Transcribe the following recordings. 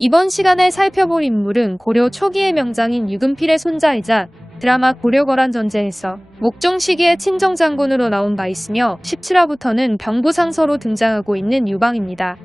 이번 시간에 살펴볼 인물은 고려 초기의 명장인 유금필의 손자이자 드라마 고려거란 전쟁에서 목종 시기의 친정 장군으로 나온 바 있으며 17화부터는 병부상서로 등장하고 있는 유방입니다.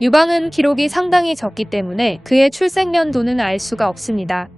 유방은 기록이 상당히 적기 때문에 그의 출생 연도는 알 수가 없습니다.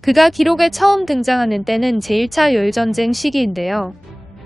그가 기록에 처음 등장하는 때는 제1차 열전쟁 시기인데요.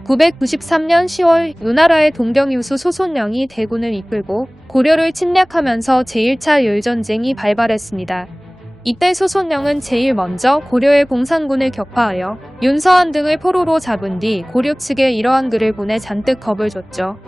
993년 10월 요나라의 동경유수 소손령이 대군을 이끌고 고려를 침략하면서 제1차 열전쟁이 발발했습니다. 이때 소손령은 제일 먼저 고려의 봉산군을 격파하여 윤서한 등을 포로로 잡은 뒤 고려 측에 이러한 글을 보내 잔뜩 겁을 줬죠.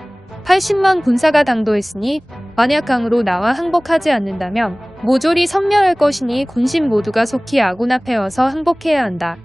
80만 군사가 당도했으니 만약 강으로 나와 항복하지 않는다면 모조리 섬멸할 것이니 군신 모두가 속히 아군 앞에 와서 항복해야 한다.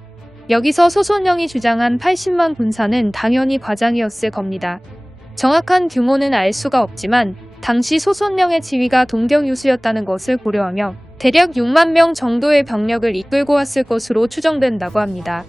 여기서 소손령이 주장한 80만 군사는 당연히 과장이었을 겁니다. 정확한 규모는 알 수가 없지만 당시 소손령의 지위가 동경유수였다는 것을 고려하며 대략 6만 명 정도의 병력을 이끌고 왔을 것으로 추정된다고 합니다.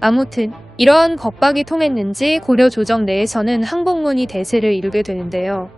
아무튼 이러한 겁박이 통했는지 고려 조정 내에서는 항복문이 대세를 이루게 되는데요.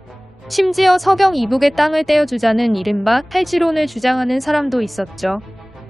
심지어 서경 이북의 땅을 떼어주자는 이른바 탈지론을 주장하는 사람도 있었죠.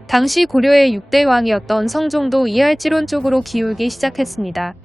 당시 고려의 6대 왕이었던 성종도 이 할지론 쪽으로 기울기 시작했습니다.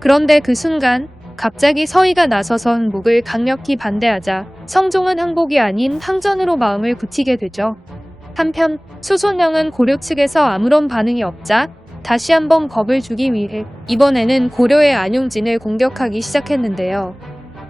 그런데 그 순간 갑자기 서희가 나서서 항복을 강력히 반대하자 성종은 항복이 아닌 항전으로 마음을 굳히게 되죠. 한편 수손령은 고려 측에서 아무런 반응이 없자 다시 한번 겁을 주기 위해 이번에는 고려의 안용진을 공격하기 시작했는데요.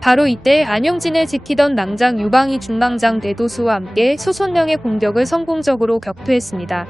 바로 이때 안용진을 지키던 낭장 유방이 중방장 대도수와 함께 소손령의 공격을 성공적으로 격투했습니다.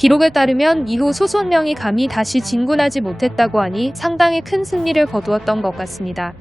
기록에 따르면 이후 소손령이 감히 다시 진군하지 못했다고 하니 상당히 큰 승리를 거두었던 것 같습니다.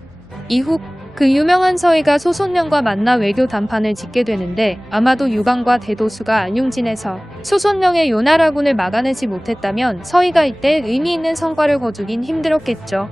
이후 그 유명한 서희가 소손령과 만나 외교 담판을 짓게 되는데 아마도 유방과 대도수가 안용진에서 소손령의 요나라군을 막아내지 못했다면 서희가 이때 의미 있는 성과를 거두긴 힘들었겠죠.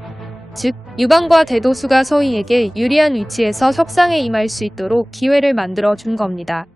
즉 유방과 대도수가 서희에게 유리한 위치에서 협상에 임할 수 있도록 기회를 만들어 준 겁니다.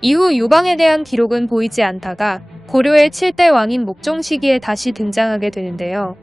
이후 유방에 대한 기록은 보이지 않다가 고려의 7대 왕인 목종 시기에 다시 등장하게 되는데요.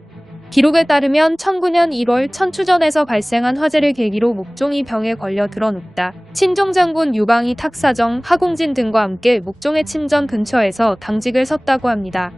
기록에 따르면 1009년 1월 천추전에서 발생한 화재를 계기로 목종이 병에 걸려 드러눕다. 친종 장군 유방이 탁사정, 하공진 등과 함께 목종의 친전 근처에서 당직을 섰다고 합니다.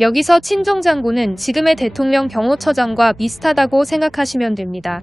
여기서 친종 장군은 지금의 대통령 경호처장과 비슷하다고 생각하시면 됩니다.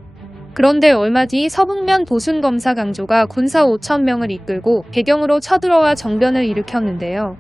그런데 얼마 뒤 서북면 도순 검사 강조가 군사 5천 명을 이끌고 배경으로 쳐들어와 정변을 일으켰는데요.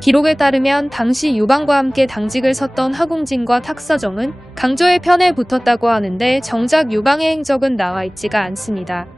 기록에 따르면 당시 유방과 함께 당직을 섰던 하공진과 탁사정은 강조의 편에 붙었다고 하는데 정작 유방의 행적은 나와 있지가 않습니다.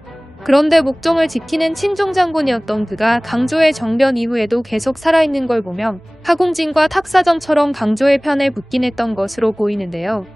그런데 목종을 지키는 친종 장군이었던 그가 강조의 정변 이후에도 계속 살아있는 걸 보면 하공진과 탁사정처럼 강조의 편에 붙긴 했던 것으로 보이는데요.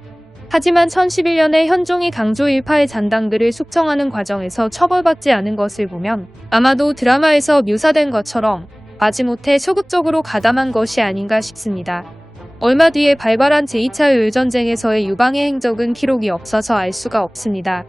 하지만 1011년에 현종이 강조 일파의 잔당들을 숙청하는 과정에서 처벌받지 않은 것을 보면 아마도 드라마에서 묘사된 것처럼 마지못해 소극적으로 가담한 것이 아닌가 싶습니다. 얼마 뒤에 발발한 제2차 을전쟁에서의 유방의 행적은 기록이 없어서 알 수가 없습니다.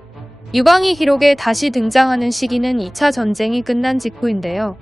유방이 기록에 다시 등장하는 시기는 2차 전쟁이 끝난 직후인데요.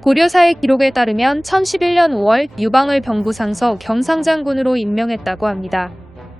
고려사의 기록에 따르면 1011년 5월 유방을 병부상서 경상장군으로 임명했다고 합니다.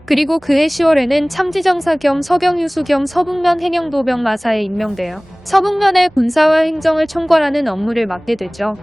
그리고 그해 10월에는 참지정사 겸 서경유수 겸 서북면 행영도병 마사에 임명되어 서북면의 군사와 행정을 총괄하는 업무를 맡게 되죠.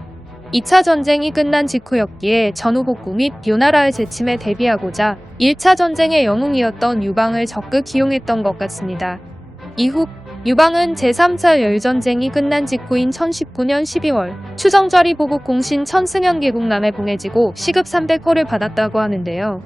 2차 전쟁이 끝난 직후였기에 전후 복구 및 요나라의 재침에 대비하고자 1차 전쟁의 영웅이었던 유방을 적극 기용했던 것 같습니다. 이후 유방은 제3차 열전쟁이 끝난 직후인 1019년 12월 추정절이 보국 공신 천승현 계국남에 봉해지고 시급 300호를 받았다고 하는데요.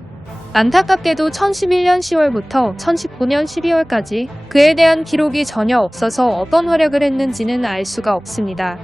안타깝게도 1011년 10월부터 1019년 12월까지 그에 대한 기록이 전혀 없어서 어떤 활약을 했는지는 알 수가 없습니다.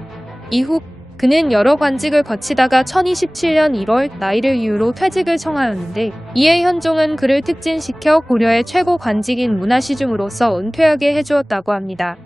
이후 그는 여러 관직을 거치다가 1027년 1월 나이를 이유로 퇴직을 청하였는데 이에 현종은 그를 특진시켜 고려의 최고 관직인 문화시중으로서 은퇴하게 해주었다고 합니다.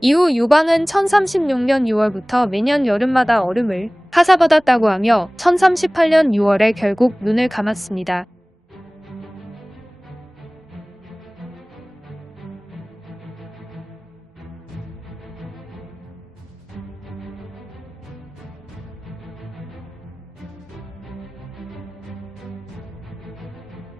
이후 유방은 1036년 6월부터 매년 여름마다 얼음을 하사받았다고 하며 1038년 6월에 결국 눈을 감았습니다.